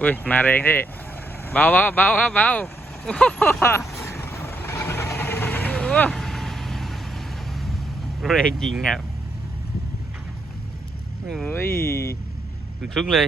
อุ้ยมาแรงที่เบาเบาเบาครับเบาโอ้โหโอ้โหแรงจริงครับโอ้ยถึงชุกเลย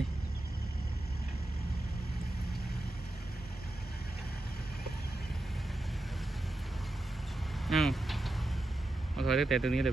อืมเอาถอยตั้งแต่ตรงนี้เล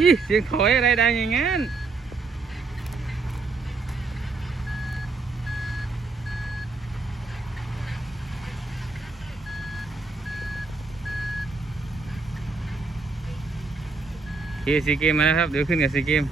ยี่เสียงถอยอะไรดังอย่างงั้นโอเคซีเกมมาแล้วครับ เดี๋ยวขึ้นกับซีเกม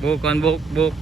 โบกก่อนโบกโบก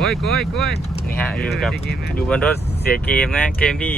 ก้อยก้อยก้อยนี่ฮะอยู่กับซีเกมไหมอยู่บนรถเสียเกมนะ เกมพี่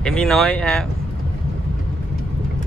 เกมพี่น้อยฮะ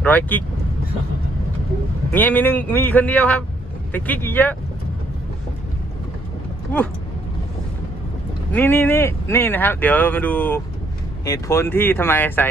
ร้อยกิกเมียมีหนึ่งมีคนเดียวครับ แต่กิกอีกเยอะอู้นี่นี่นี่นี่นะครับ เดี๋ยวมาดูเหตุผลที่ทำไมใส่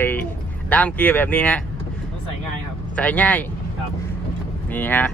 ด้ามเกียร์แบบนี้ฮะต้องใส่ง่ายครับ ใส่ง่ายครับนี่ฮะ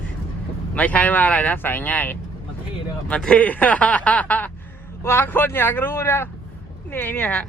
ไม่ใช่ว่าอะไรนะใส่ง่าย มันเท่ด้วยครับมันเท่ บางคนอยากรู้นะนี่เนี่ยฮะ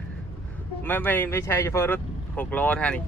ไม่ไม่ไม่ใช่เฉพาะรถหกล้อนะนี่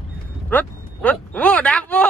รถรถโอ้ดับโอ้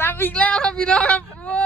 ดับอีกแล้วครับพี่น้องครับโอ้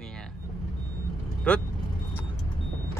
นี่ฮะรถ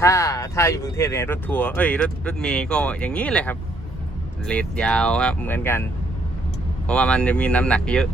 ถ้าถ้าอยู่กรุงเทพเนี่ยรถทัวร์เอ้ยรถรถเมย์ก็อย่างนี้เลยครับเลดยาวครับเหมือนกัน เพราะว่ามันจะมีน้ำหนักเยอะ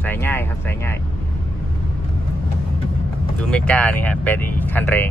ใส่ง่ายครับใส่ง่าย ดูเมกานี่ฮะเป็นอีกคันแรง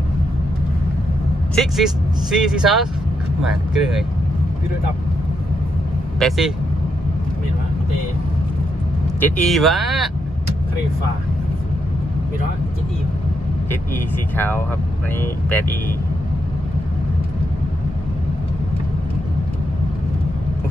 ซิกซิซีซีซอสมาเกลือเลยพี่ด้วยดับแปดซีมีว่าเตเจ็ดอีวะครีฟามีร้อยจิตอีมเจ็ดอีสีขาวครับอันนี้แปดอี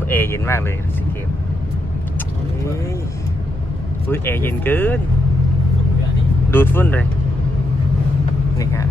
เอเย็นมากเลยสีเกมอุ้ยแอร์เย็นเกินเรือนี่ดูดฝุ่นเลย นี่ฮะ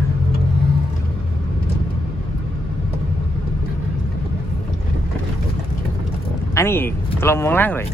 อันนี้กลองมองล่างเลย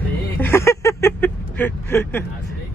เท่อาสเล็ก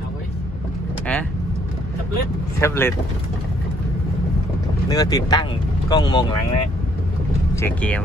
เอาไว้ฮะแท็บเล็ตแท็บเล็ตเนื้อติดตั้งกล้องมองหลังนะเสียเกม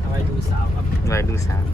เอาไว้ดูสาวครับไปดูสาม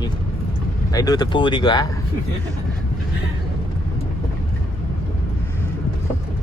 นี่ไปดูตะปูดีกว่า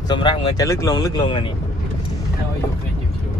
สมรักเหมือนจะลึกลงลึกลงนะนี่เอาไว้อยู่ในจิ๋วชิว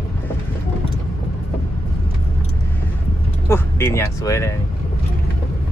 อู้ดินอย่างสวยเลยนี่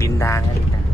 ดินดางนะดินดาง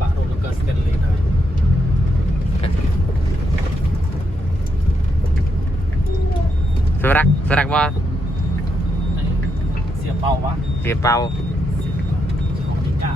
ปะโรลเกอร์สเตนเลสหน่อยสมรักสมรักว่าอันนี้เสียเป่าวะเสียเปาเสียเป่าของมิก้า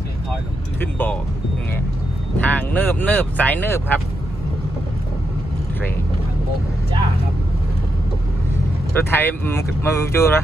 เสียทอยกับ ขึ้นบ่อยังไงทาง เนิบเนิบสายเนิบครับเรงทางโบกจ้าครับรถไทยมมาจูเหรอ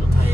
รถไทย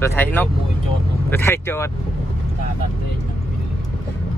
รถไทยนกมวยโจรรถไทยโจดตาดันเองมันไม่ได้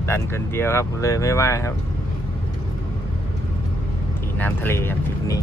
ดันคนเดียวครับเลยไม่ว่างครับที่น้ำทะเลครับทริปนี้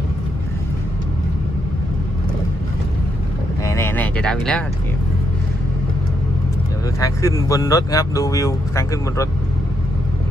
แน่แน่แน่จะดาวอีกแล้วเดี๋ยวดูทางขึ้นบนรถครับ ดูวิวทางขึ้นบนรถ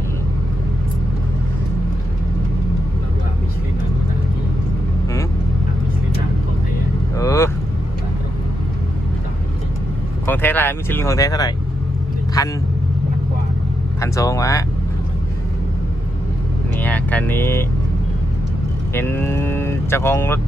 นี่ แล้วก็มิชลินนะแต่ละที่ หืม อะมิชลินนะของแท้ เออ ตามรถตามจริง ของแท้เท่าไหร่มิชลินของแท้เท่าไหร่พันมากกว่าพันสองวะเนี่ยคันนี้ เห็นเจ้าของรถ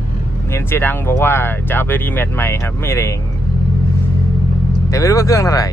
เห็นเสียดังบอกว่าจะเอาไปรีแมทใหม่ครับ ไม่แรง แต่ไม่รู้ว่าเครื่องเท่าไหร่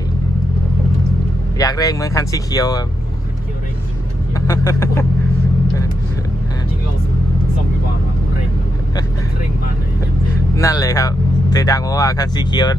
อยากแรงเหมือนคันสีเขียวครับขึ้นเคียวเร่งจริงจริงลองซอมบี้บอลว่าเร่งเร่งมาเลยนั่นเลยครับเสียดังบอกว่าคันสีเขียวอื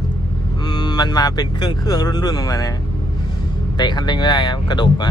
มมันมาเป็นเครื่องเครื่องรุ่นรุ่นๆออกมานะเตะคันเร่งไม่ได้ครับกระดกมา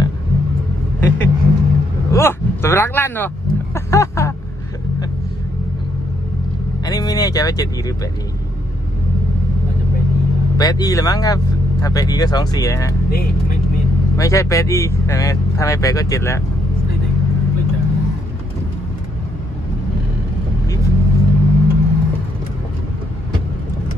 โอ้สำรักลั่นเนาะอันนี้ไม่แน่ใจว่า 7E หรือ 8E มันจะเป็นนี่นะ 8E หรือมั้งครับ ถ้า 8E ก็24แล้วนะนี่ไม่ไม่ไม่ใช่ 8E แต่ไม่ถ้าไม่8ก็7แล้วไม่ได้ไม่ได้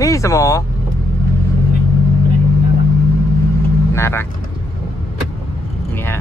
นี่สมอ นี่ไม่ได้น่ารัก น่ารัก นี่ฮะ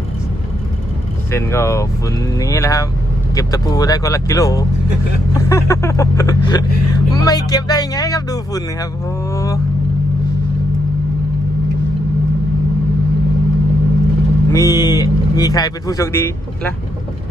เส้นก็ฝุ่นนี้แหล้วครับ เก็บตะปูได้คนละกิโล ไม่เก็บได้ไงครับดูฝุ่นครับโอ้มีมีใครเป็นผู้โชคดีละ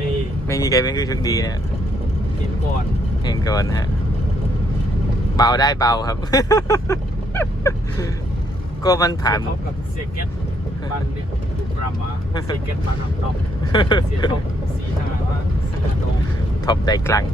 นี่ไม่มีใครเป็นผู้โชคดีนะกินก่อนเห็นก่อนฮะ เบาได้เบาครับ ก็มันผ่านเสียท็อปกับเสียเก็ตบันเนี่ยดูปรามาเสียเก็ตมารับท็อปเสียท็อปสี่ห้าว่าสี่ห้าโดงท็อปได้ครั้ง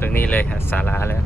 ตรงนี้เลยฮะศาลาแล้ว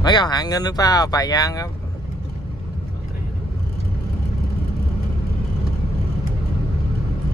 ไม่เอาหาเงินหรือเปล่าไปยางครับ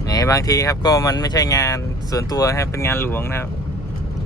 แห มบางทีครับก็มันไม่ใช่งานส่วนตัวครับเป็นงานหลวงนะครับ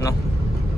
เนาะ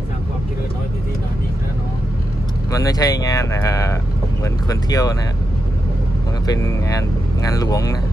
สร้างความเจริญร้อยที่ตอนนี้นะน้องมันไม่ใช่งานเอ่อเหมือนคนเที่ยวนะฮะมันเป็นงานงานหลวงนะ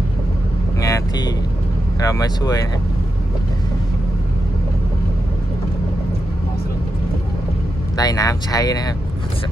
งานที่เรามาช่วยนะได้น้ำใช้นะครับ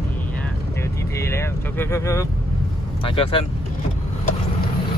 นี่ฮะเจอทีทีแล้วชบชบชบชบมาจอสัน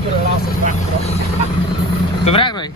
คือเราสมบัติ ตัวแรกเลย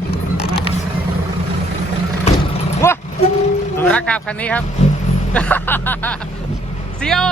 ว้าตัวแรกครับคันนี้ครับ เสียว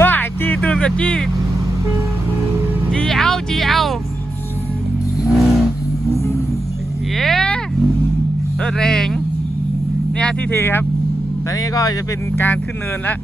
ว้าจีตื่นกับจีจีเอาจีเอาเย้รถแรงเนี่ยที่ทีครับตอนนี้ก็จะเป็นการขึ้นเนินแล้ว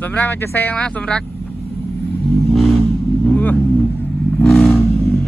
สมรักมันจะแซงนะสมรัก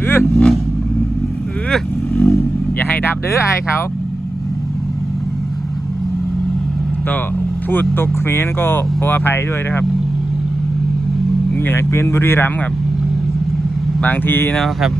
อื้อ อออย่าให้ดับเด้อไอเขาก็พูดตกเขมรก็ขออภัยด้วยนะครับนี่แหละเป็นบุรีรัมย์ครับ บางทีนะครับ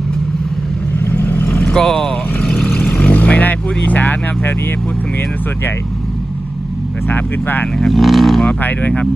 ก็ไม่ได้พูดอีสานนะครับแถวนี้พูดเขมรส่วนใหญ่ภาษาพื้นบ้านนะครับ ขออภัยด้วยครับ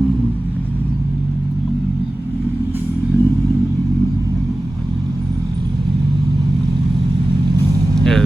เออ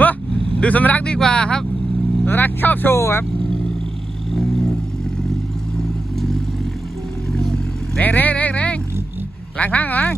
วะ ดูสมรักดีกว่าครับ รักชอบโชว์ครับเร่งเร่งเร่งเร่งหลังข้างหลัง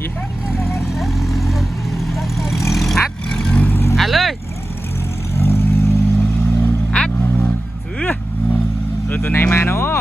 อีอัด อัดเลย อัดเออโดนตัวไหนมาเนาะ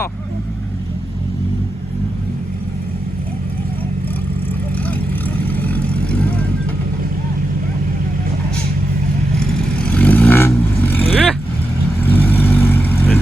เออ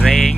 เร่ง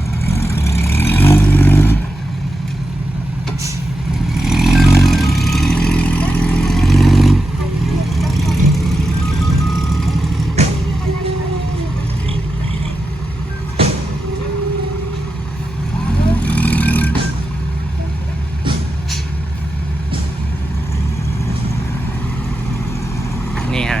นี่ฮะ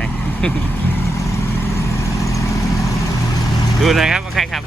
ดูหน่อยครับว่าใครครับ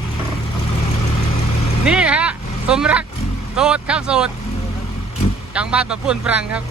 นี่ฮะ สมรักโสดครับโสด จังบ้าประปุ่นปรังครับ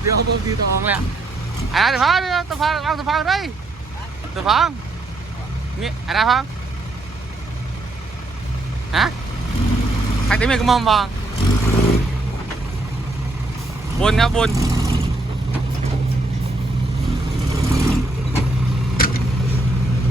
เดี๋ยวเขาบิ่งทีตองแหลยอะอะไรตะพังตะพังเอาตะพังเลยตะพังนี่อะไรพังฮะใครที่ไม่กระมอมฟังบนครับบน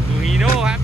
ดูฮีโน่ครับ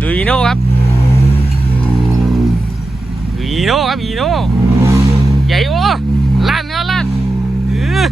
ดูฮีโน่ครับ ดู ฮีโน่ใหญ่โอ้ลั่นเนาะลั่นเออ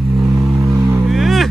เออ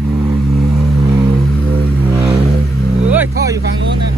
เอ้ยท่ออยู่ฝั่งโน้นนะ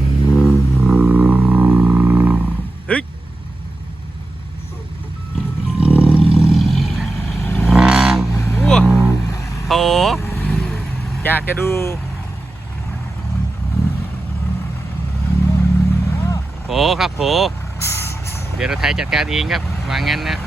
เฮ้ย อยากจะดูโผครับโผเดี๋ยวเราไทยจัด การเองครับวางงั้นนะ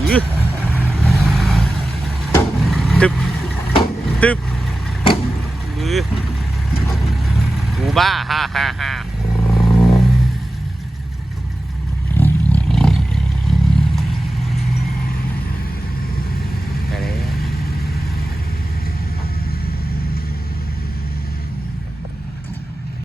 อือตึบตึบมือหมูบ้าฮ่าฮ่าฮ่า